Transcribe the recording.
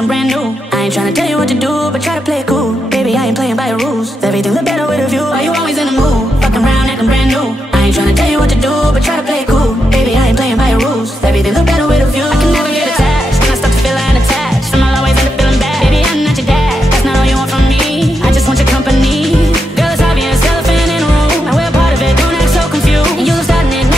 I'm brand new. I ain't tryna tell you what to do, but try to play it cool.